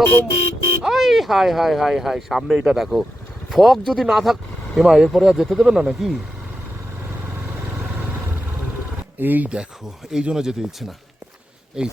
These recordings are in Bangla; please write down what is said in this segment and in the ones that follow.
রকম হাই হাই হাই হাই সামনে এটা দেখো। যদি না থাক এরপরে আর যেতে দেবে না নাকি? এই দেখো, এই জন্য যেতে দিচ্ছে না। এই।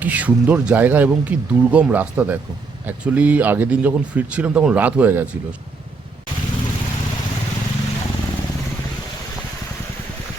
কি সুন্দর জায়গা এবং কি দুর্গম রাস্তা দেখো। অ্যাকচুয়ালি আগের দিন যখন ফিরছিলাম, তখন রাত হয়ে গেছিল।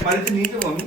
বাড়িতে নিয়ে যাব আমি।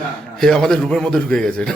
না হে আমাদের রুমের মধ্যে ঢুকে গেছে। এটা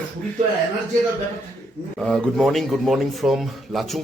good morning good morning from Lachung.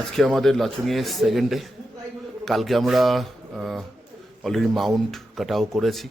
আজকে আমাদের লাচুংয়ে সেকেন্ড ডে কালকে আমরা অলরেডি মাউন্ট কাটাও করেছি।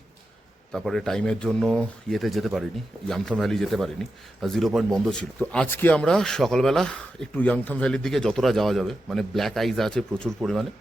তারপরে টাইমের জন্য ইয়েতে যেতে পারিনি ইয়াংথাম ভ্যালি যেতে পারিনি জিরো পয়েন্ট বন্ধ ছিল। তো আজকে আমরা সকালবেলা একটু ইয়াংথাম ভ্যালির দিকে যতটা যাওয়া যাবে মানে ব্ল্যাক আইজ আছে প্রচুর পরিমাণে,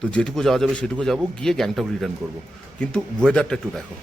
তো যেটুকু যাওয়া যাবে সেটুকু যাব, গিয়ে গ্যাংটক রিটার্ন করব। কিন্তু ওয়েদারটা একটু দেখো।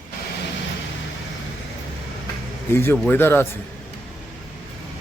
এই যে ওয়েদার আছে,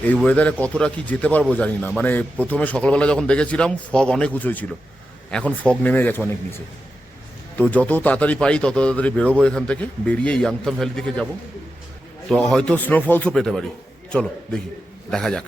এই ওয়েদারে কতটা কি যেতে পারব জানি না। মানে প্রথমে সকালবেলা যখন দেখেছিলাম ফগ অনেক উঁচুই ছিল, এখন ফগ নেমে গেছে অনেক নিচে। তো যত তাড়াতাড়ি পাই তত তাড়াতাড়ি বেরোবো এখান থেকে। বেরিয়ে ইয়াংথাম ভ্যালি দিকে যাব। তো হয়তো স্নোফলসও পেতে পারি। চলো, দেখি। দেখা যাক।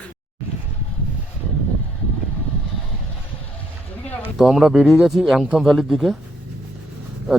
তো আমরা বেরিয়ে গেছি অ্যাংথম ভ্যালির দিকে।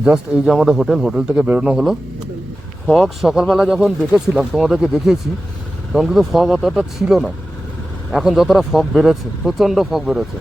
জাস্ট এই যে আমাদের হোটেল হোটেল থেকে বেরোনো হলো। ফগ সকালবেলা যখন দেখেছিলাম, তোমাদেরকে দেখিয়েছি, তখন কিন্তু ফগ অতটা ছিল না। এখন যতটা ফগ বেড়েছে, প্রচণ্ড ফগ বেড়েছে।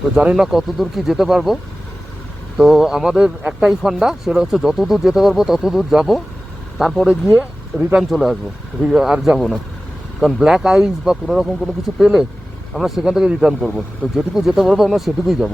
তো জানি না কতদূর কি যেতে পারব। তো আমাদের একটাই ফান্ডা, সেটা হচ্ছে যত দূর যেতে পারব তত দূর যাব। তারপরে গিয়ে রিটার্ন চলে আসব আর যাব না। কারণ ব্ল্যাক আইস বা কোনো রকম কোনো কিছু পেলে আমরা সেখান থেকে রিটার্ন করব। তো যেটুকু যেতে পারব আমরা সেটুকুই যাব।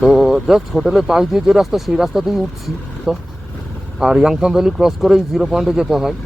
তো জাস্ট হোটেলের পাশ দিয়ে যে রাস্তা, সেই রাস্তাতেই উঠছি। তো আর ইয়াংথাম ভ্যালি ক্রস করেই জিরো পয়েন্টে যেতে হয়।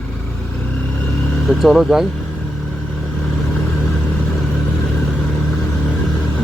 তো চলো যাই।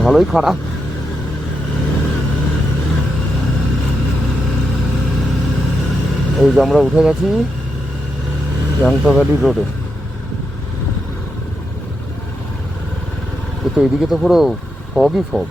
ভালোই খারাপ। এই যে আমরা উঠে গেছি ভ্যালি রোডে। তো এদিকে তো পুরো ফগই ফগ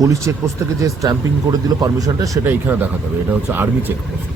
পুলিশ চেকপোস্ট থেকে যে স্ট্যাম্পিং করে দিল পারমিশনটা সেটা এখানে দেখা যাবে। এটা হচ্ছে আর্মি চেকপোস্ট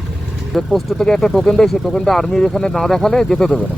চেকপোস্ট থেকে একটা টোকেন দেয় সেই টোকেনটা আর্মির এখানে না দেখালে যেতে দেবে না।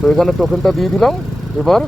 তো এখানে টোকেনটা দিয়ে দিলাম। এবার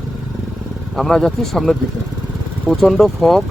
আমরা যাচ্ছি সামনের দিকে। প্রচণ্ড ফগ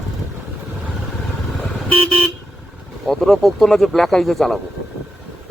অতটা পোক্ত না যে ব্ল্যাক আইজে চালাবো।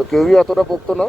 তো কেউই এতটা পোক্ত না।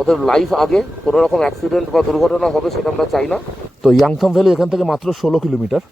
অতএব লাইফ আগে, কোনো রকম অ্যাক্সিডেন্ট বা দুর্ঘটনা হবে সেটা আমরা চাই না। তো ইয়াংথম ভ্যালি এখান থেকে মাত্র ষোলো কিলোমিটার।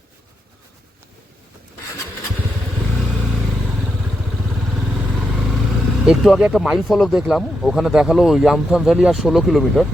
একটু আগে একটা মাইল ফলক দেখলাম, ওখানে দেখাল ইয়ামথাম ভ্যালি আর ষোলো কিলোমিটার।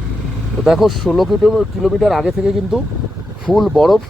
তো দেখো ষোলো কিলোমিটার আগে থেকে কিন্তু ফুল বরফ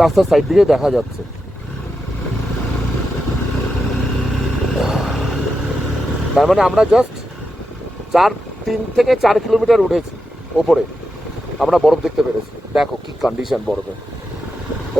রাস্তার সাইড দিকে দেখা যাচ্ছে। তার মানে আমরা জাস্ট চার, তিন থেকে চার কিলোমিটার উঠেছি ওপরে। আমরা বরফ দেখতে পেরেছি। দেখো কি কন্ডিশন বরফে।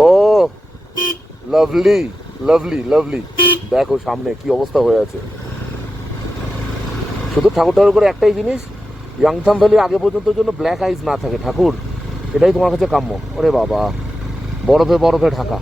ও লাভলি লাভলি লাভলি দেখো সামনে কি অবস্থা হয়ে আছে। শুধু ঠাকুর ঠাকুর করে একটাই জিনিস ইয়াংথাম ভ্যালি আগে পর্যন্ত জন্য ব্ল্যাক আইস না থাকে, ঠাকুর। এটাই তোমার কাছে কাম্য। ওরে বাবা, বরফে বরফে ঢাকা।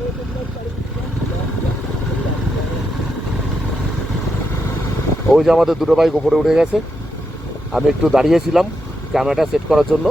ওই যে আমাদের দুটো বাইক উপরে উঠে গেছে আমি একটু দাঁড়িয়েছিলাম ক্যামেরাটা সেট করার জন্য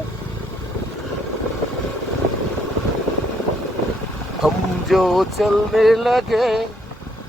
हम जो चलने लगे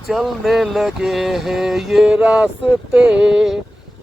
चलने लगे हैं ये रास्ते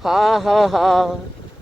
हा हा हा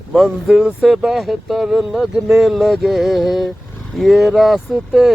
मंजिल से बेहतर लगने लगे हैं ये रास्ते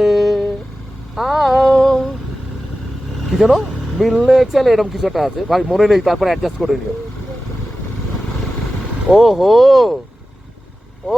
आओ কি যেন মিললে চলে, এরকম কিছু একটা আছে। ভাই, মনে নেই, তারপরে অ্যাডজাস্ট করে নিও। ও হো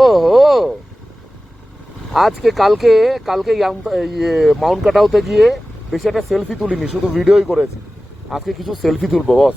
ও হো আজকে, কালকে কালকে ইয়ে মাউন্ট কাটাউতে গিয়ে বেশি একটা সেলফি তুলিনি, শুধু ভিডিওই করেছি। আজকে কিছু সেলফি তুলবো বস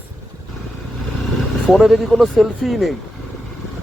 ফোনে দেখি কোনো সেলফি নেই।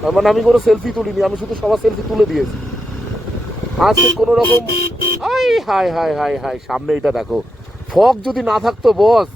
তার মানে আমি কোনো সেলফি তুলিনি, আমি শুধু সবার সেলফি তুলে দিয়েছি। আজকে কোনো রকম আই হাই হাই হাই হাই সামনে এটা দেখো। ফগ যদি না থাকতো, বস,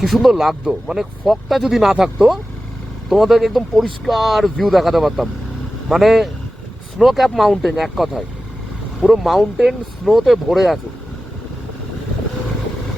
কি সুন্দর লাগতো। মানে ফগটা যদি না থাকতো, তোমাদেরকে একদম পরিষ্কার ভিউ দেখাতে পারতাম। মানে স্নো ক্যাপ মাউন্টেন এক কথায়। পুরো মাউন্টেন স্নোতে ভরে আছে।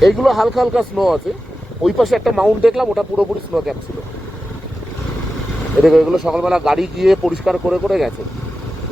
এইগুলো হালকা হালকা স্নো আছে। ওই পাশে একটা মাউন্ট দেখলাম, ওটা পুরোপুরি স্নো ক্যাপ ছিল। এদিকে এগুলো সকালবেলা গাড়ি গিয়ে পরিষ্কার করে করে গেছে।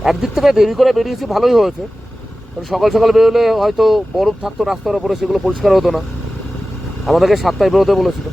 একদিক থেকে দেরি করে বেরিয়েছি, ভালোই হয়েছে। কারণ সকাল সকাল বেরোলে হয়তো বরফ থাকতো, রাস্তার ওপরে সেগুলো পরিষ্কার হতো না। আমাদেরকে সাতটায় বেরোতে বলেছিল।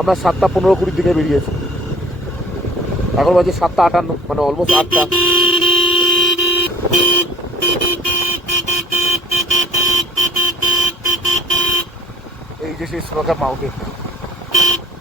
আমরা সাতটা পনেরো কুড়ির দিকে বেরিয়েছি। এখন বাজে সাতটা আটান্ন মানে অলমোস্ট আটটা। এই যে সেই স্নোকা মাউন্টেন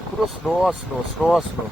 পুরো স্নো আর স্নো স্নো আর স্নো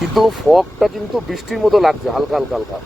কিন্তু ফগটা কিন্তু বৃষ্টির মতো লাগছে, হালকা হালকা হালকা।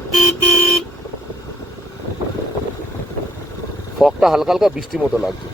ফগটা হালকা হালকা বৃষ্টির মতো লাগছে।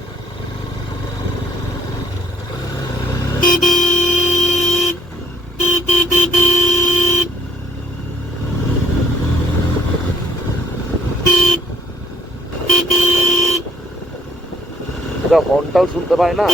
হর্নটাও শুনতে পায় না।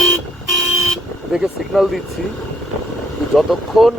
দেখে সিগন্যাল দিচ্ছি। যতক্ষণ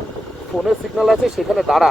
ফোনের সিগন্যাল আছে, সেখানে দাঁড়া।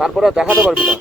তারপরে দেখাতে পারবি না।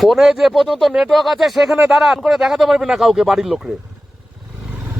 ফোনে যে পর্যন্ত নেটওয়ার্ক আছে, সেখানে দাঁড়া অন করে দেখাতে পারবি না কাউকে বাড়ির লোকরে।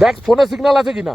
দেখ, ফোনে সিগন্যাল আছে কিনা।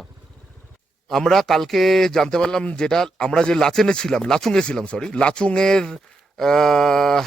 আমরা কালকে জানতে পারলাম যেটা, আমরা যে লাচেনে ছিলাম, লাচুংয়ে ছিলাম সরি লাচুংয়ের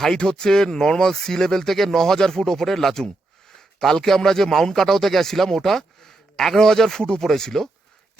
হাইট হচ্ছে নর্মাল সি লেভেল থেকে ন হাজার ফুট ওপরে লাচুং। কালকে আমরা যে মাউন্ট কাটাওতে গেছিলাম ওটা এগারো হাজার ফুট উপরে ছিল।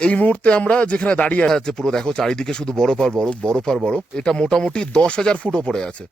এই মুহূর্তে আমরা যেখানে দাঁড়িয়ে আছে, পুরো দেখো চারিদিকে শুধু বরফ আর বরফ বরফ আর বরফ। এটা মোটামুটি দশ হাজার ফুট ওপরে আছে।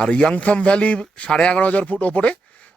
আর ইয়াংথাম ভ্যালি সাড়ে এগারো হাজার ফুট ওপরে,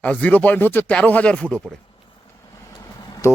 আর জিরো পয়েন্ট হচ্ছে তেরো হাজার ফুট ওপরে। তো,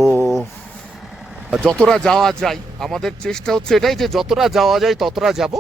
যতটা যাওয়া যায়, আমাদের চেষ্টা হচ্ছে এটাই যে যতটা যাওয়া যায়, ততটা যাব,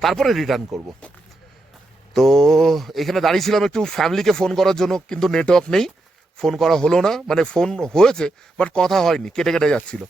তারপরে রিটার্ন করব। তো, এখানে দাঁড়িয়েছিলাম একটু ফ্যামিলিকে ফোন করার জন্য, কিন্তু নেটওয়ার্ক নেই। ফোন করা হলো না মানে ফোন হয়েছে বাট কথা হয়নি, কেটে কেটে যাচ্ছিল।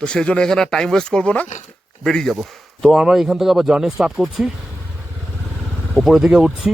তো সেই জন্য এখানে টাইম ওয়েস্ট করব না, বেরিয়ে যাব। তো আমরা এখান থেকে আবার জার্নি স্টার্ট করছি। উপরের দিকে উঠছি।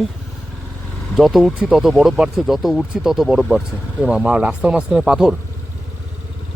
যত উঠছি তত বরফ বাড়ছে, যত উঠছি তত বরফ বাড়ছে। এ মা রাস্তার মাঝখানে পাথর।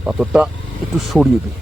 পাথরটা একটু সরিয়ে দিই।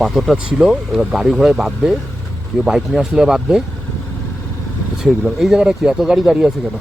পাথরটা ছিল গাড়ি ঘোড়ায় বাঁধবে। কেউ বাইক নিয়ে আসলে বাঁধবে। ছেড়ে দিলাম এই জায়গাটা কি এত গাড়ি দাঁড়িয়ে আছে কেন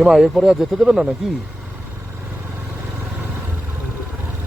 এমা এরপরে আর যেতে দেবে না নাকি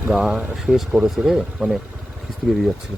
গা শেষ করেছে রে মানে কিস্তি বেরিয়ে যাচ্ছে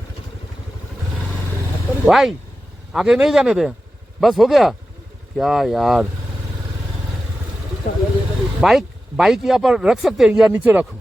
भाई आगे नहीं जाने दे बस हो गया क्या यार बाइक बाइक यहाँ पर रख सकते हैं या नीचे रखो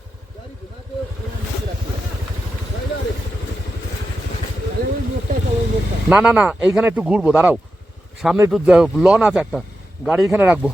না না না এইখানে একটু ঘুরবো দাঁড়াও সামনে একটু লন আছে একটা, গাড়ি এখানে রাখব।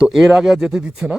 তো এর আগে আর যেতে দিচ্ছে না।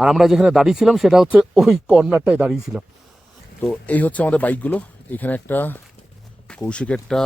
আর আমরা যেখানে দাঁড়িয়েছিলাম, সেটা হচ্ছে ওই কর্নারটায় দাঁড়িয়েছিলাম। তো এই হচ্ছে আমাদের বাইকগুলো। এখানে একটা কৌশিকেরটা,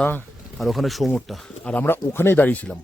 আর ওখানে সৌমরটা আর আমরা ওখানেই দাঁড়িয়েছিলাম।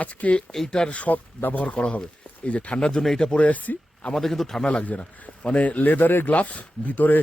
আজকে এইটার সৎ ব্যবহার করা হবে। এই যে ঠান্ডার জন্য এইটা পরে আসছি আমাদের কিন্তু ঠান্ডা লাগছে না। মানে লেদারের গ্লাভস, ভিতরে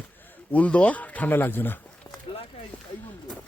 উল দেওয়া, ঠান্ডা লাগছে না না ওই ব্ল্যাক আইসি তো চালাতে পারবে না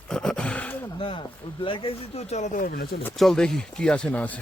চলো। দেখি কি আছে, না আছে।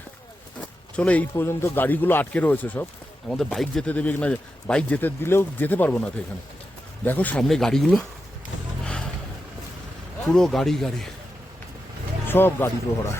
চলো, এই পর্যন্ত গাড়িগুলো আটকে রয়েছে সব। আমাদের বাইক যেতে দেবে কিনা বাইক যেতে দিলেও যেতে পারব না তো এখানে। দেখো, সামনে গাড়িগুলো। পুরো গাড়ি গাড়ি। সব গাড়ি প্রহরা।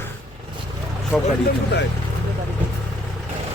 সব গাড়ি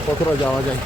কতটা যাওয়া যায়।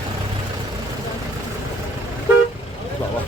বাবা।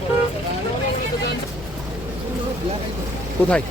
কোথায়?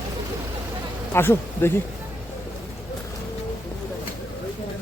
আসো, দেখি।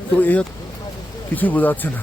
তো এই কিছুই বোঝা যাচ্ছে না।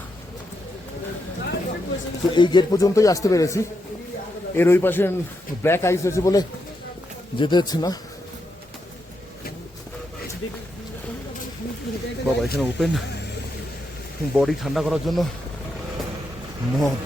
তো এই গেট পর্যন্তই আসতে পেরেছি। এর ওই পাশে ব্ল্যাক আইস আছে বলে যেতে হচ্ছে না। বাবা, এখানে ওপেন বডি ঠান্ডা করার জন্য মদ.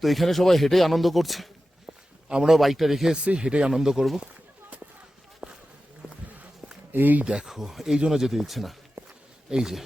তো এখানে সবাই হেঁটেই আনন্দ করছে। আমরাও বাইকটা রেখে এসেছি হেঁটেই আনন্দ করব। এই দেখো এই জন্য যেতে দিচ্ছে না। এই যে।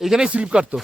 এইখানেই স্লিপ কাটতো।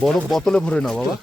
বড় বোতলে ভরে না বাবা।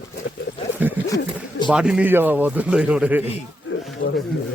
বাড়ি নিয়ে যাওয়া বোতলে ভরে।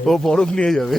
ও বরফ নিয়ে যাবে।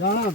দাঁড়ান।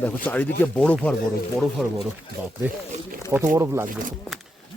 দেখো চারিদিকে বরফ আর বরফ বরফ আর বরফ। বাপরে কত বরফ লাগবে।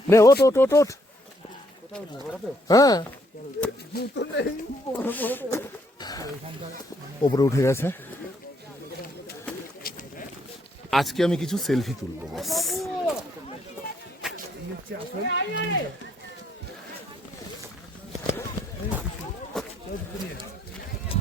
নে ওট ওট ওট ওট হ্যাঁ। ওপরে উঠে গেছে। আজকে আমি কিছু সেলফি তুলবো বাস।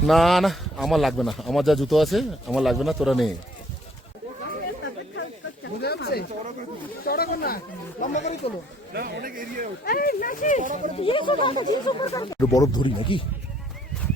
না না আমার লাগবে না। আমার যা জুতো আছে আমার লাগবে না তোরা নে। বরফ ধরি নাকি?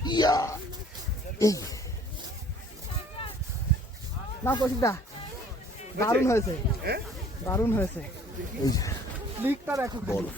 ইয়া! এই। না কৌশিকদা দারুণ হয়েছে। দারুণ হয়েছে। এই। দেখো। বরফ।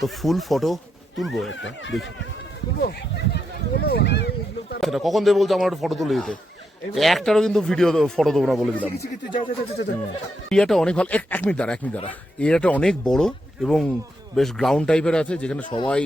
তো ফুল ফটো তুলবো একটা, দেখি। সেটা কখন দেবে বলতো আমার একটা ফটো তুলে দিতে। একটারও কিন্তু ভিডিও ফটো দেবো না বলে দিলাম। এরিয়াটা অনেক ভালো। এক মিনিট দাঁড়া, এক মিনিট দাঁড়া। এরিয়াটা অনেক বড় এবং বেশ গ্রাউন্ড টাইপের আছে, যেখানে সবাই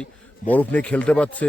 বরফ নিয়ে খেলতে পারছে,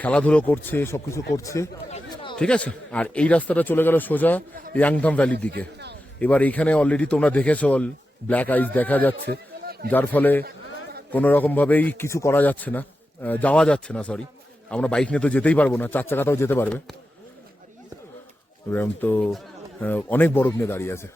খেলাধুলো করছে সব কিছু করছে। ঠিক আছে? আর এই রাস্তাটা চলে গেল সোজা ইয়াংথাম ভ্যালির দিকে। এবার এইখানে অলরেডি তোমরা দেখেছ ব্ল্যাক আইস দেখা যাচ্ছে, যার ফলে কোনো রকমভাবেই কিছু করা যাচ্ছে না যাওয়া যাচ্ছে না সরি আমরা বাইক নিয়ে তো যেতেই পারব না, চার চাকাটাও যেতে পারবে। এরকম তো অনেক বরফ নিয়ে দাঁড়িয়ে আছে।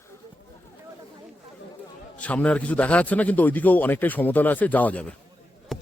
সামনে আর কিছু দেখা যাচ্ছে না, কিন্তু ওইদিকেও অনেকটাই সমতল আছে, যাওয়া যাবে।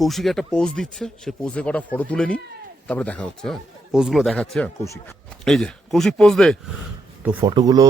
কৌশিক একটা পোজ দিচ্ছে সে পোজে কটা ফটো তুলে নি, তারপরে দেখা হচ্ছে হ্যাঁ? পোজগুলো দেখাচ্ছে হ্যাঁ কৌশিক। এই যে, কৌশিক পোজ দে। তো ফটোগুলো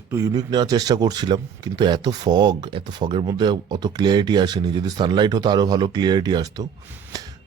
একটু ইউনিক নেওয়ার চেষ্টা করছিলাম, কিন্তু এত ফগ এত ফগের মধ্যে অত ক্লিয়ারিটি আসেনি। যদি সানলাইট হতো আরও ভালো ক্লিয়ারিটি আসতো।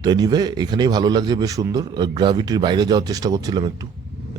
তো এনিওয়ে এখানেই ভালো লাগছে, বেশ সুন্দর। গ্রাভিটির বাইরে যাওয়ার চেষ্টা করছিলাম একটু।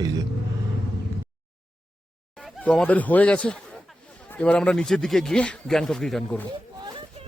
এই যে। তো আমাদের হয়ে গেছে। এবার আমরা নিচের দিকে গিয়ে গ্যাংটক রিটার্ন করব।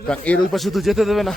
কারণ এর ওই পাশে তো যেতে দেবে না।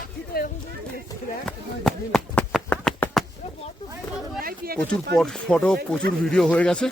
প্রচুর ফটো প্রচুর ভিডিও হয়ে গেছে।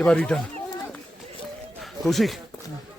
এবার রিটার্ন কৌশিক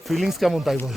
ফিলিংস কেমন তাই বল?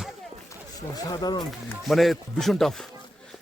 সাধারণ মানে ভীষণ টাফ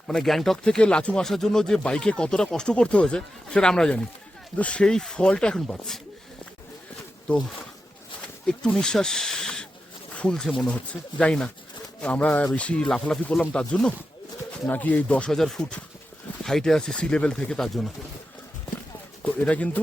মানে গ্যাংটক থেকে লাচুং আসার জন্য যে বাইকে কতটা কষ্ট করতে হয়েছে সেটা আমরা জানি। কিন্তু সেই ফলটা এখন পাচ্ছি। তো একটু নিঃশ্বাস ফুলছে মনে হচ্ছে জানি না। আমরা বেশি লাফালাফি করলাম তার জন্য নাকি এই দশ হাজার ফুট হাইটে আছে সি লেভেল থেকে তার জন্য। তো এটা কিন্তু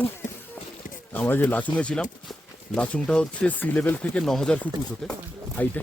আমরা যে লাচুংয়ে ছিলাম লাচুংটা হচ্ছে সি লেভেল থেকে ন হাজার ফুট উঁচুতে হাইটে।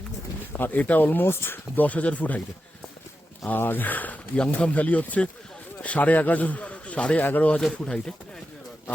আর এটা অলমোস্ট দশ হাজার ফুট হাইটে। আর ইয়াংথাম ভ্যালি হচ্ছে সাড়ে এগারো সাড়ে এগারো হাজার ফুট হাইটে।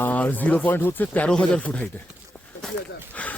আর জিরো পয়েন্ট হচ্ছে তেরো হাজার ফুট হাইটে।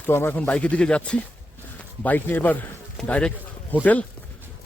তো আমরা এখন বাইকের দিকে যাচ্ছি। বাইক নিয়ে এবার ডাইরেক্ট হোটেল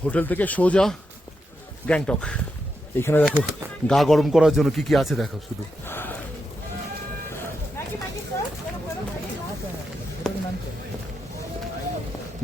হোটেল থেকে সোজা গ্যাংটক। এখানে দেখো গা গরম করার জন্য কি কি আছে দেখো শুধু।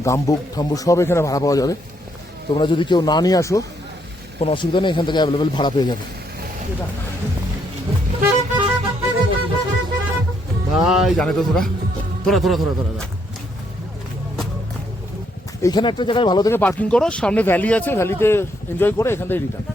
গাম্বুক ঠাম্বুক সব এখানে ভাড়া পাওয়া যাবে। তোমরা যদি কেউ না নিয়ে আসো কোনো অসুবিধা নেই এখান থেকে অ্যাভেলেবেল ভাড়া পেয়ে যাবে। ভাই জানে তো তোরা। তোরা তোরা তোরা তোরা তোরা। এইখানে একটা জায়গায় ভালো থেকে পার্কিং করো সামনে ভ্যালি আছে ভ্যালিতে এনজয় করে এখান থেকে রিটার্ন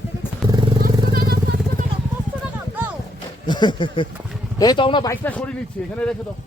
এই তো আমরা বাইকটা সরিয়ে নিচ্ছি এখানে রেখে দাও।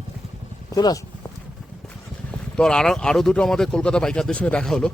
চলে আসো। তো আর আরও আরও দুটো আমাদের কলকাতা বাইকারদের সঙ্গে দেখা হলো।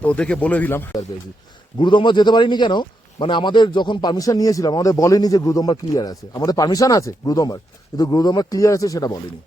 তো ওদেরকে বলে দিলাম। পেয়েছি গুরুদম্বার যেতে পারিনি কেন? মানে আমাদের যখন পারমিশন নিয়েছিলাম আমাদের বলেনি যে গুরুদম্বার ক্লিয়ার আছে। আমাদের পারমিশন আছে গুরুদম্বার কিন্তু গুরুদম্বার ক্লিয়ার আছে সেটা বলেনি।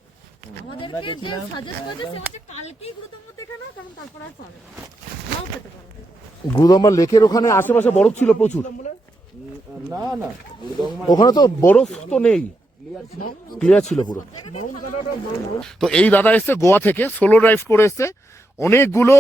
গুরুদম্বার লেকের ওখানে আশেপাশে বরফ ছিল প্রচুর। না না। ওখানে তো বরফ তো নেই। ক্লিয়ার ছিল পুরো তো এই দাদা এসছে গোয়া থেকে সোলো ড্রাইভ করে এসছে অনেকগুলো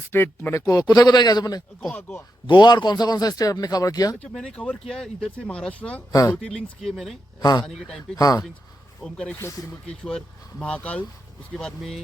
স্টেট মানে কো- কোথায় কোথায় গেছে মানে गोवा गोवा গোয়া আর কনসা কনসা স্টেট আপনি খাবার কিয়া अच्छा मैंने कवर किया है इधर से महाराष्ट्र हाँ। ज्योतिर्लिंग्स किए मैंने हाँ। आने के टाइम पे हाँ। ज्योतिर्लिंग्स ओमकारेश्वर त्रिमुकेश्वर महाकाल उसके बाद में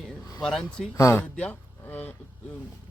वाराणसी हाँ। अयोध्या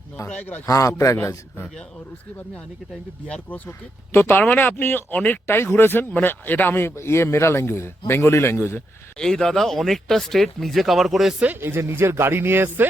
अ, अ, प्रयागराज हाँ, कुंभ प्रयागराज, मेला हाँ। हो गया और उसके बाद में आने के टाइम पे बिहार क्रॉस होके তো তার মানে আপনি অনেকটাই ঘুরেছেন মানে এটা আমি ইয়ে মেরা ল্যাঙ্গুয়েজে বেঙ্গলি ল্যাঙ্গুয়েজে এই দাদা অনেকটা স্টেট নিজে কভার করে এসছে এই যে নিজের গাড়ি নিয়ে এসছে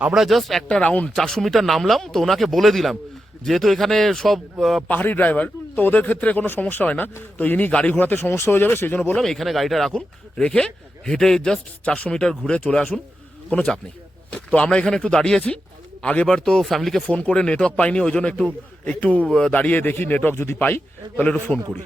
আমরা জাস্ট একটা রাউন্ড চারশো মিটার নামলাম তো ওনাকে বলে দিলাম যেহেতু এখানে সব আহ, পাহাড়ি ড্রাইভার তো ওদের ক্ষেত্রে কোনো সমস্যা হয় না তো ইনি গাড়ি ঘোরাতে সমস্যা হয়ে যাবে সেই জন্য বললাম এখানে গাড়িটা রাখুন রেখে হেঁটে জাস্ট চারশো মিটার ঘুরে চলে আসুন কোনো চাপ নেই তো আমরা এখানে একটু দাঁড়িয়েছি আগেবার তো ফ্যামিলিকে ফোন করে নেটওয়ার্ক পাইনি, ওই জন্য একটু একটু দাঁড়িয়ে দেখি, নেটওয়ার্ক যদি পাই, তাহলে একটু ফোন করি।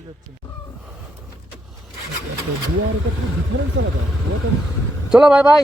চলো bye bye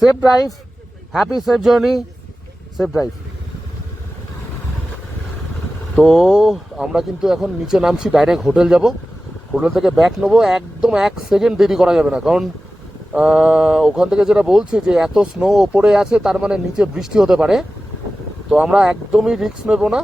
safe drive happy safe journey safe drive তো, আমরা কিন্তু এখন নিচে নামছি ডাইরেক্ট হোটেল যাব। হোটেল থেকে ব্যাক নেব, একদম এক সেকেন্ড দেরি করা যাবে না, কারণ ওখান থেকে যেটা বলছে যে এত স্নো ওপরে আছে, তার মানে নিচে বৃষ্টি হতে পারে। তো আমরা একদমই রিস্ক নেব না।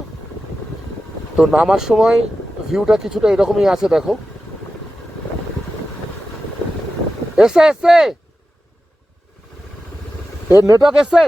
তো নামার সময় ভিউটা কিছুটা এরকমই আছে, দেখো। এসে এসে! এর নেটওয়ার্ক এসছে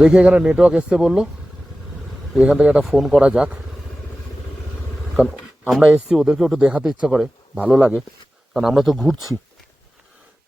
দেখি এখানে নেটওয়ার্ক এসছে বলল। এখান থেকে একটা ফোন করা যাক। কারণ আমরা এসছি, ওদেরকে একটু দেখাতে ইচ্ছা করে, ভালো লাগে। কারণ আমরা তো ঘুরছি।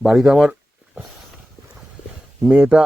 বাড়িতে আমার মেয়েটা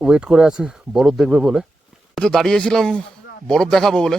ওয়েট করে আছে বরফ দেখবে বলে। একটু দাঁড়িয়েছিলাম বরফ দেখাবো বলে।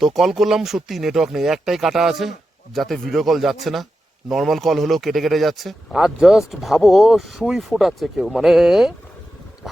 তো কল করলাম সত্যি নেটওয়ার্ক নেই একটাই কাটা আছে যাতে ভিডিও কল যাচ্ছে না। নর্মাল কল হলেও কেটে কেটে যাচ্ছে। আর জাস্ট ভাবো সুই ফোটাচ্ছে কেউ মানে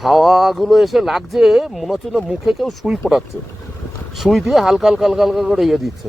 হাওয়াগুলো এসে লাগছে মনে হচ্ছে না মুখে কেউ সুই ফোটাচ্ছে। সুই দিয়ে হালকা হালকা হালকা হালকা করে ইয়ে দিচ্ছে।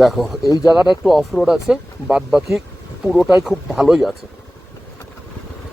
দেখো এই জায়গাটা একটু অফ রোড আছে বাদ বাকি পুরোটাই খুব ভালোই আছে।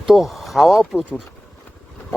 তো হাওয়া প্রচুর।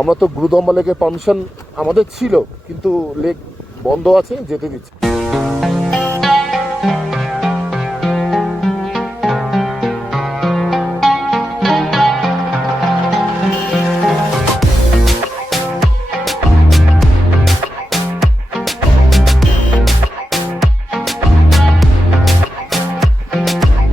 আমরা তো গুরুদম্বা লেকের পারমিশন আমাদের ছিল, কিন্তু লেক বন্ধ আছে, যেতে দিচ্ছে।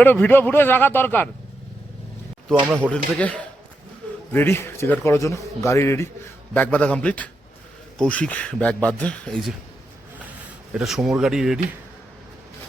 এটা একটা ভিডিও ফুটেজ রাখার দরকার। তো আমরা হোটেল থেকে রেডি চেক আউট করার জন্য গাড়ি রেডি ব্যাগ বাঁধা কমপ্লিট কৌশিক ব্যাগ বাঁধছে এই যে এটা সমর গাড়ি রেডি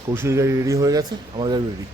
কৌশিক গাড়ি রেডি হয়ে গেছে আমার গাড়ি রেডি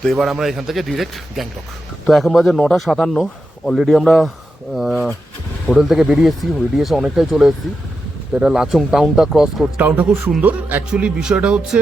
তো এবার আমরা এখান থেকে ডিরেক্ট গ্যাংটক তো এখন বাজে নটা সাতান্ন অলরেডি আমরা হোটেল থেকে বেরিয়ে এসেছি বেরিয়ে এসে অনেকটাই চলে এসেছি। তো এটা লাচুং টাউনটা ক্রস করছে। টাউনটা খুব সুন্দর। অ্যাকচুয়ালি বিষয়টা হচ্ছে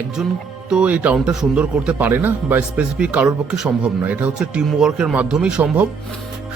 একজন তো এই টাউনটা সুন্দর করতে পারে না বা স্পেসিফিক কারোর পক্ষে সম্ভব নয়। এটা হচ্ছে টিম ওয়ার্কের মাধ্যমেই সম্ভব।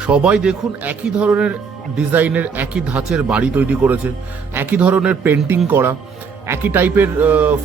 সবাই দেখুন একই ধরনের ডিজাইনের, একই ধাঁচের বাড়ি তৈরি করেছে, একই ধরনের পেন্টিং করা, একই টাইপের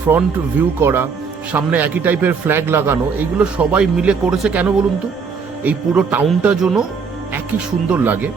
ফ্রন্ট ভিউ করা, সামনে একই টাইপের ফ্ল্যাগ লাগানো এইগুলো সবাই মিলে করেছে কেন বলুন তো? এই পুরো টাউনটা জন্য একই সুন্দর লাগে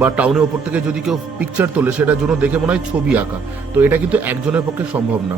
বা টাউনের ওপর থেকে যদি কেউ পিকচার তোলে সেটার জন্য দেখে মনে হয় ছবি আঁকা। তো এটা কিন্তু একজনের পক্ষে সম্ভব না।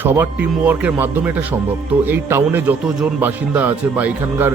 সবার টিম ওয়ার্কের মাধ্যমে এটা সম্ভব। তো এই টাউনে যতজন বাসিন্দা আছে বা এখানকার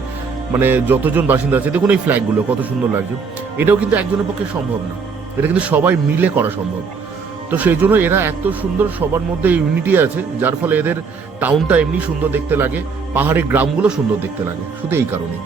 মানে যতজন বাসিন্দা আছে, দেখুন এই ফ্ল্যাগগুলো কত সুন্দর লাগছে। এটাও কিন্তু একজনের পক্ষে সম্ভব না। এটা কিন্তু সবাই মিলে করা সম্ভব। তো সেই জন্য এরা এত সুন্দর সবার মধ্যে ইউনিটি আছে, যার ফলে এদের টাউনটা এমনি সুন্দর দেখতে লাগে পাহাড়ি গ্রামগুলো সুন্দর দেখতে লাগে, শুধু এই কারণেই।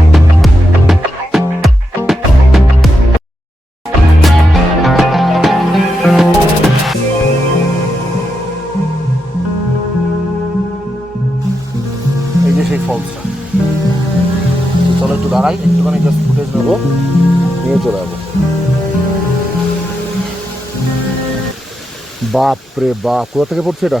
বাপ রে বাপ কোথা থেকে পড়ছে এটা?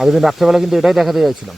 আগের দিন রাত্রেবেলা কিন্তু এটাই দেখাতে চাইছিলাম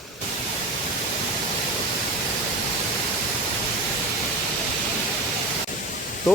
তো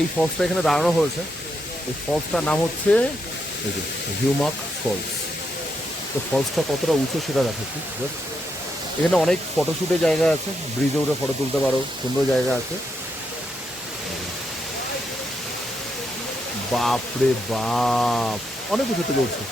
এই ফলসটা এখানে দাঁড়ানো হয়েছে। এই ফলসটার নাম হচ্ছে হিউমাক ফলস তো ফলসটা কতটা উঁচু সেটা দেখাচ্ছি এখানে অনেক ফটোশ্যুটের জায়গা আছে ব্রিজে উঠে ফটো তুলতে পারো, সুন্দর জায়গা আছে। বাপরে বাপ! অনেক উঁচুতে চলছে।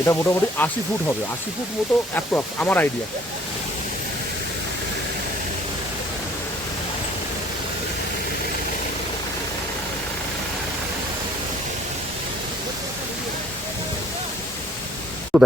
এটা মোটামুটি আশি ফুট হবে। আশি ফুট মতো অ্যাপ্রক্স আমার আইডিয়া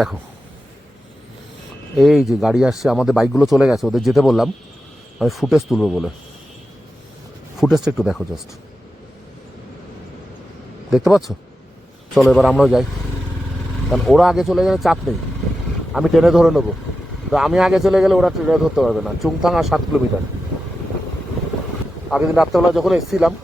দেখো, এই যে গাড়ি আসছে, আমাদের বাইকগুলো চলে গেছে, ওদের যেতে বললাম। আমি ফুটেজ তুলবো বলে। ফুটেজটা একটু দেখো জাস্ট দেখতে পাচ্ছ? চলো এবার আমরাও যাই। কারণ ওরা আগে চলে গেলে চাপ নেই। আমি ট্রেনে ধরে নেব। তো আমি আগে চলে গেলে ওরা ট্রেনে ধরতে পারবে না। চুংথাং আর সাত কিলোমিটার। আগের দিন রাত্রেবেলা যখন এসেছিলাম,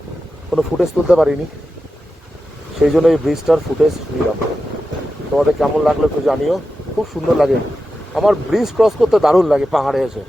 কোনো ফুটেজ তুলতে পারিনি। সেই জন্য এই ব্রিজটার ফুটেজ নিলাম। তোমাদের কেমন লাগল একটু জানিও। খুব সুন্দর লাগে। আমার ব্রিজ ক্রস করতে দারুণ লাগে পাহাড়ে এসে।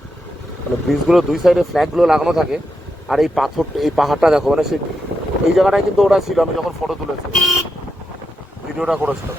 মানে ব্রিজগুলো দুই সাইডে ফ্ল্যাগগুলো লাগানো থাকে। আর এই পাথর, এই পাহাড়টা দেখো মানে সেই, এই জায়গাটায় কিন্তু ওরা ছিল। আমি যখন ফটো তুলেছি। ভিডিওটা করেছিলাম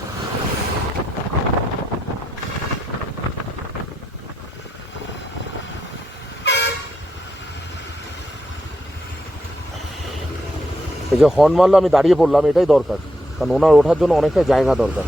এই যে হর্ন মারলো, আমি দাঁড়িয়ে পড়লাম, এটাই দরকার। কারণ ওনার ওঠার জন্য অনেকটা জায়গা দরকার।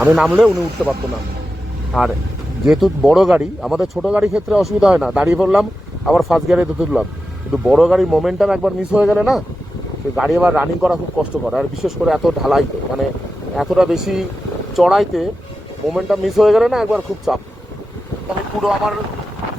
আমি নামলে উনি উঠতে পারতো না। আর যেহেতু বড় গাড়ি, আমাদের ছোট গাড়ির ক্ষেত্রে অসুবিধা হয় না। দাঁড়িয়ে পড়লাম, আবার ফার্স্ট গিয়ারে তুললাম। কিন্তু বড় গাড়ির মোমেন্টাম একবার মিস হয়ে গেলে না গাড়ি আবার রানিং করা খুব কষ্টকর, আর বিশেষ করে এত ঢালাইতে মানে এতটা বেশি চড়াইতে মোমেন্টটা মিস হয়ে গেলে না একবার খুব চাপ। আমি পুরো আমার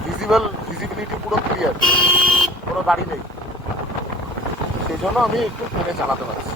ভিজিবল ভিজিবিলিটি পুরো ক্লিয়ার কোনো গাড়ি নেই। সেই জন্য আমি একটু ট্রেনে চালাতে পারছি।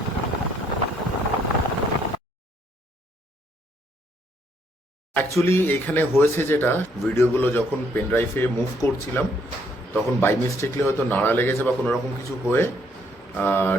অ্যাকচুয়ালি এখানে হয়েছে যেটা, ভিডিওগুলো যখন পেন ড্রাইভে মুভ করছিলাম, তখন বাই মিস্টেকলি হয়তো নাড়া লেগেছে বা কোনো রকম কিছু হয়ে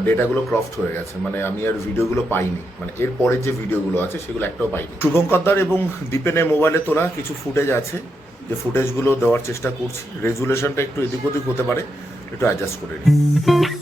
ডেটাগুলো ক্রফট হয়ে গেছে। মানে আমি আর ভিডিওগুলো পাইনি। মানে এর পরের যে ভিডিওগুলো আছে, সেগুলো একটাও পাইনি। শুভঙ্করদার এবং দীপেনের মোবাইলে তোলা কিছু ফুটেজ আছে। যে ফুটেজগুলো দেওয়ার চেষ্টা করছি। রেজুলেশনটা একটু এদিক ওদিক হতে পারে। একটু অ্যাডজাস্ট করে নিই।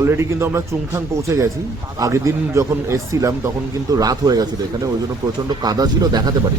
অলরেডি কিন্তু আমরা চুংথাং পৌঁছে গেছি। আগের দিন যখন এসছিলাম, তখন কিন্তু রাত হয়ে গেছিল এখানে। ওই জন্য প্রচণ্ড কাদা ছিল, দেখাতে পারি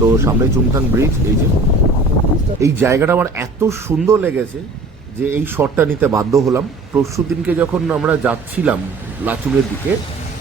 তো সামনে চুংথাং ব্রিজ এই যে। এই জায়গাটা আমার এত সুন্দর লেগেছে যে এই শটটা নিতে বাধ্য হলাম। পরশু দিনকে যখন আমরা যাচ্ছিলাম লাচুংয়ের দিকে,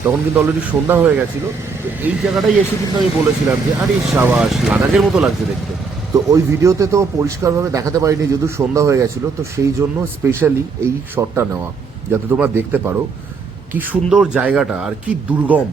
তখন কিন্তু অলরেডি সন্ধ্যা হয়ে গেছিল। তো এই জায়গাটাই এসে কিন্তু আমি বলেছিলাম যে, আরে সাবাস, লাদাখের মতো লাগছে দেখতে। তো ওই ভিডিওতে তো পরিষ্কারভাবে দেখাতে পারিনি, যেহেতু সন্ধ্যা হয়ে গেছিল, তো সেই জন্য স্পেশালি এই শটটা নেওয়া। যাতে তোমরা দেখতে পারো কি সুন্দর জায়গাটা আর কি দুর্গম।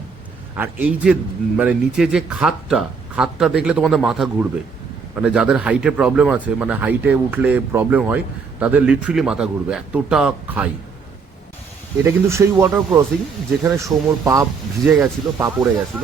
আর এই যে মানে নিচে যে খাতটা খাতটা দেখলে তোমাদের মাথা ঘুরবে। মানে যাদের হাইটে প্রবলেম আছে মানে হাইটে উঠলে প্রবলেম হয়, তাদের লিটারেলি মাথা ঘুরবে, এতটা খাই। এটা কিন্তু সেই ওয়াটার ক্রসিং যেখানে সোমর পা ভিজে গেছিল, পা পড়ে গেছিল।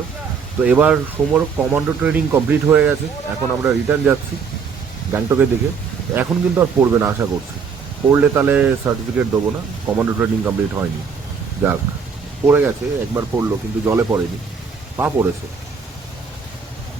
তো এবার সোমর কমান্ডো ট্রেনিং কমপ্লিট হয়ে গেছে। এখন আমরা রিটার্ন যাচ্ছি গ্যাংটকের দিকে। এখন কিন্তু আর পড়বে না, আশা করছি। পড়লে তাহলে সার্টিফিকেট দেবো না কমান্ডো ট্রেনিং কমপ্লিট হয়নি। যাক, পড়ে গেছে, একবার পড়ল, কিন্তু জলে পড়েনি, পা পড়েছে।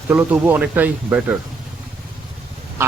চলো তবু অনেকটাই বেটার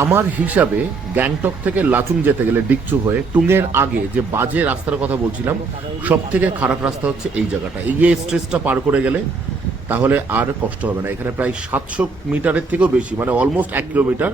আমার হিসাবে গ্যাংটক থেকে লাচুং যেতে গেলে ডিকচু হয়ে টুংয়ের আগে যে বাজে রাস্তার কথা বলছিলাম সব থেকে খারাপ রাস্তা হচ্ছে এই জায়গাটা। এই স্ট্রেসটা পার করে গেলে তাহলে আর কষ্ট হবে না। এখানে প্রায় সাতশো মিটারের থেকেও বেশি মানে অলমোস্ট এক কিলোমিটার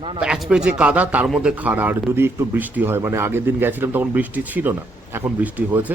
প্যাচ পেচে কাদা তার মধ্যে খাড়া আর যদি একটু বৃষ্টি হয় মানে আগের দিন গেছিলাম তখন বৃষ্টি ছিল না এখন বৃষ্টি হয়েছে।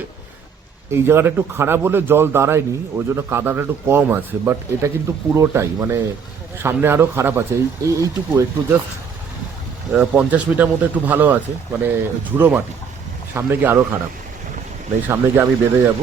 এই জায়গাটা একটু খারাপ বলে জল দাঁড়ায়নি ওই জন্য কাদাটা একটু কম আছে বাট এটা কিন্তু পুরোটাই মানে সামনে আরও খারাপ আছে। এই এই- এইটুকু একটু জাস্ট পঞ্চাশ মিটার মতো একটু ভালো আছে মানে ঝুড়ো মাটি সামনে গিয়ে আরও খারাপ। মানে এই সামনে গিয়ে আমি বেঁধে যাব।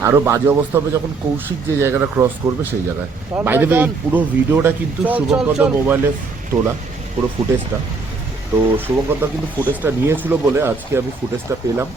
আরও বাজে অবস্থা হবে যখন কৌশিক যে জায়গাটা ক্রস করবে সেই জায়গায়। বাইরে এই পুরো ভিডিওটা কিন্তু শুভঙ্কর মোবাইলে তোলা। পুরো ফুটেজটা। তো শুভঙ্কর দা কিন্তু ফুটেজটা নিয়েছিল বলে আজকে আমি ফুটেজটা পেলাম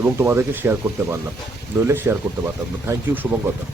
এবং তোমাদেরকে শেয়ার করতে পারলাম। নইলে শেয়ার করতে পারতাম না। Thank you Shubhankar da.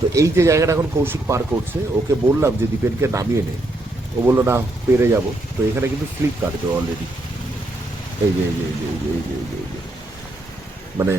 তো এই যে জায়গাটা এখন কৌশিক পার করছে, ওকে বললাম যে দীপেনকে নামিয়ে নে। ও বলল, না, পেরে যাব। তো এখানে কিন্তু স্লিপ কাটবে অলরেডি এই যে এই যে এই যে এই যে এই যে এই যে এই যে। মানে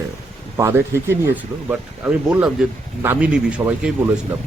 পাদে ঠেকে নিয়েছিল বাট আমি বললাম যে নামিয়ে নিবি। সবাইকেই বলেছিলাম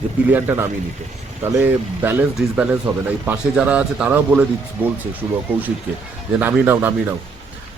যে পিলিয়ানটা নামিয়ে নিতে। তাহলে ব্যালেন্স ডিসব্যালেন্স হবে না। এই পাশে যারা আছে, তারাও বলে দিচ্ছে বলছে শুভ কৌশিককে যে, নামিয়ে নাও নামিয়ে নাও।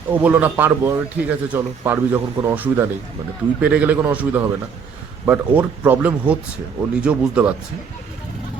ও বলল, না, পারব। ঠিক আছে, চলো, পারবি যখন, কোনো অসুবিধা নেই। মানে তুই পেরে গেলে কোনো অসুবিধা হবে না। বাট ওর প্রবলেম হচ্ছে, ও নিজেও বুঝতে পারছে।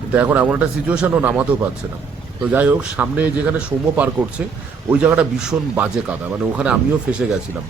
কিন্তু এখন এমন একটা সিচুয়েশান ও নামাতেও পারছে না। তো যাই হোক, সামনে যেখানে সৌম্য পার করছে, ওই জায়গাটা ভীষণ বাজে কাদা। মানে ওখানে আমিও ফেসে গেছিলাম।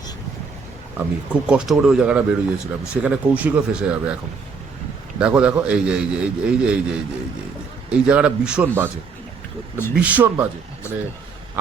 আমি খুব কষ্ট করে ওই জায়গাটা বেরিয়েছিলাম সেখানে কৌশিকও ফেসে যাবে এখন। দেখো দেখো, এই যে এই যে এই যে এই যে এই যে এই যে এই যে, এই জায়গাটা ভীষণ বাজে। ভীষণ বাজে। মানে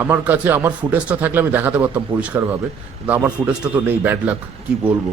আমার কাছে, আমার ফুটেজটা থাকলে আমি দেখাতে পারতাম পরিষ্কারভাবে, কিন্তু আমার ফুটেজটা তো নেই ব্যাড লাক কী বলব?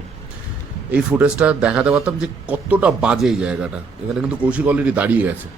এই ফুটেজটা দেখাতে পারতাম যে কতটা বাজে এই জায়গাটা। এখানে কিন্তু কৌশিক অলরেডি দাঁড়িয়ে গেছে।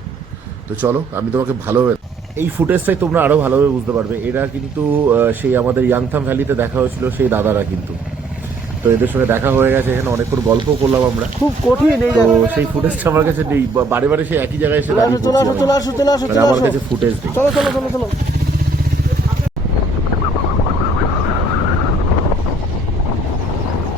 তো চলো, আমি তোমাকে ভালোভাবে এই ফুটেজটাই তোমরা আরও ভালোভাবে বুঝতে পারবে। এরা কিন্তু সেই আমাদের ইয়াংথাম ভ্যালিতে দেখা হয়েছিল, সেই দাদারা কিন্তু। তো এদের সঙ্গে দেখা হয়ে গেছে এখানে অনেকক্ষণ গল্প করলাম আমরা। খুব কঠিন এই তো সেই ফুটেজটা আমার কাছে নেই বারে বারে সেই একই জায়গায় এসে দাঁড়িয়ে চলে আসো পড়ছি চলে আমি। আসো চলে আসো মানে আমার কাছে ফুটেজ নেই। চলো চলো চলো চলো।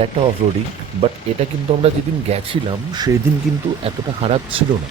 আর একটা অফ রোডিং বাট এটা কিন্তু আমরা যেদিন গেছিলাম সেই দিন কিন্তু এতটা খারাপ ছিল না।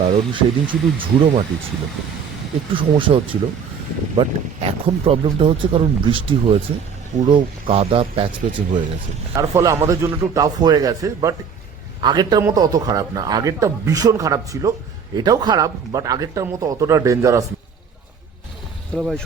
কারণ সেদিন শুধু ঝুড়ো মাটি ছিল। একটু সমস্যা হচ্ছিল বাট এখন প্রবলেমটা হচ্ছে কারণ বৃষ্টি হয়েছে পুরো কাদা প্যাচ প্যাচে হয়ে গেছে। তার ফলে আমাদের জন্য একটু টাফ হয়ে গেছে বাট আগেরটার মতো অত খারাপ না। আগেরটা ভীষণ খারাপ ছিল এটাও খারাপ বাট আগেরটার মতো অতটা ডেঞ্জারাস চলো ভাই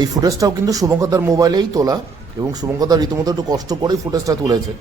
এই ফুটেজটাও কিন্তু শুভঙ্করদার মোবাইলেই তোলা। এবং শুভঙ্করদার রীতিমতো একটু কষ্ট করেই ফুটেজটা তুলেছে।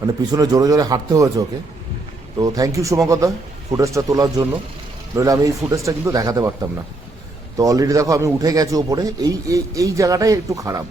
মানে পিছনে জোরে জোরে হাঁটতে হয়েছে ওকে। তো থ্যাংক ইউ শুভঙ্করদা ফুটেজটা তোলার জন্য। নইলে আমি এই ফুটেজটা কিন্তু দেখাতে পারতাম না। তো অলরেডি দেখো আমি উঠে গেছি ওপরে। এই এই এই জায়গাটাই একটু খারাপ।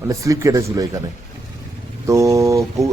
মানে স্লিপ কেটেছিল এখানে। তো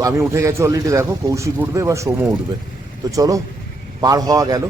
আমি উঠে গেছি অলরেডি দেখো, কৌশিক উঠবে বা সোমো উঠবে। তো চলো, পার হওয়া গেল।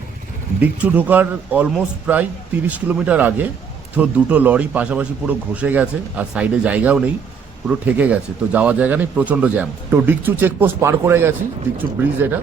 ডিকচু ঢোকার অলমোস্ট প্রায় তিরিশ কিলোমিটার আগে তো দুটো লরি পাশাপাশি পুরো ঘষে গেছে, আর সাইডে জায়গাও নেই। পুরো ঠেকে গেছে, তো যাওয়ার জায়গা নেই প্রচণ্ড জ্যাম। তো ডিকচু চেকপোস্ট পার করে গেছি, ডিকচু ব্রিজ এটা।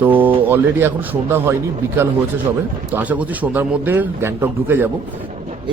তো অলরেডি এখন সন্ধ্যা হয়নি, বিকাল হয়েছে সবে। তো আশা করছি সন্ধ্যার মধ্যে গ্যাংটক ঢুকে যাব।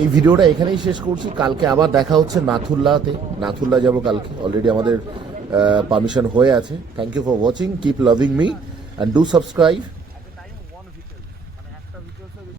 এই ভিডিওটা এখানেই শেষ করছি, কালকে আবার দেখা হচ্ছে নাথুল্লাতে। নাথুল্লা যাব কালকে অলরেডি আমাদের পারমিশন হয়ে আছে। Thank you for watching keep loving me and do subscribe